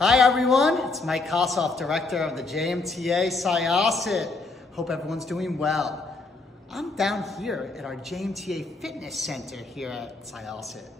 Hi everyone, it's Mike Kossoff, Director of the JMTA Syosset. Hope everyone's doing well. I'm down here at our JMTA Fitness Center here at Syosset.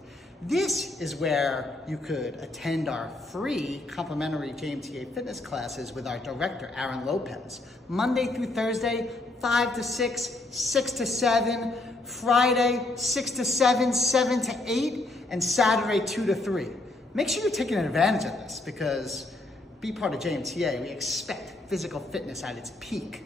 This is where you could attend our free complimentary JMTA fitness classes with our director, Aaron Lopez. Monday through Thursday, 5 to 6, 6 to 7, Friday, 6 to 7, 7 to 8, and Saturday, 2 to 3 make sure you're taking advantage of this because be part of JMTA, we expect physical fitness at its peak.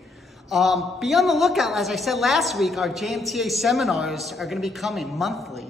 Um, be on the lookout, as I said last week, our JMTA seminars are going to be coming monthly.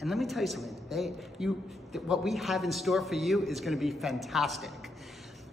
And let me tell you something, they, you, what we have in store for you is going to be fantastic.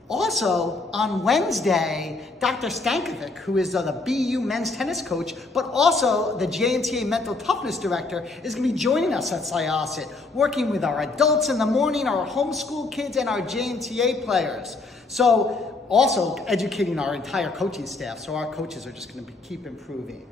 Also, on Wednesday, Dr. Stankovic, who is uh, the BU men's tennis coach, but also the JMTA mental toughness director, is going to be joining us at Syosset, working with our adults in the morning, our homeschool kids, and our JMTA players. So, also educating our entire coaching staff, so our coaches are just going to keep improving.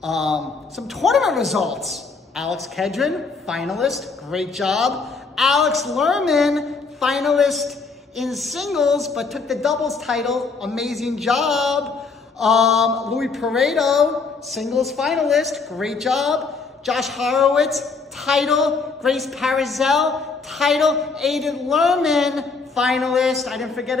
Um, some tournament results. Alex Kedrin, finalist, great job. Alex Lerman, finalist in singles, but took the doubles title. Amazing job. Um, Louis Pareto, singles finalist. Great job. Josh Horowitz, title. Grace Parizel, title. Aiden Lerman, finalist. I didn't forget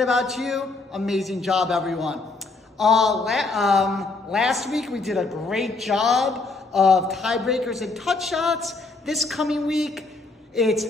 about you. Amazing job, everyone. Uh, la um, last week, we did a great job of tiebreakers and touch shots. This coming week, it's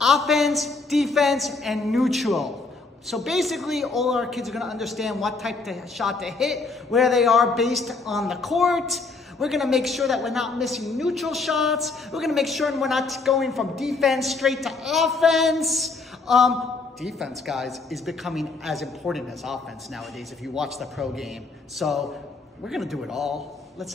offense, defense, and neutral. So basically, all our kids are gonna understand what type of shot to hit, where they are based on the court. We're gonna make sure that we're not missing neutral shots. We're gonna make sure we're not going from defense straight to offense. Um, defense, guys, is becoming as important as offense nowadays if you watch the pro game. So we're gonna do it all. Let's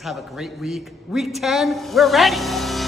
have a great week. Week 10, we're ready.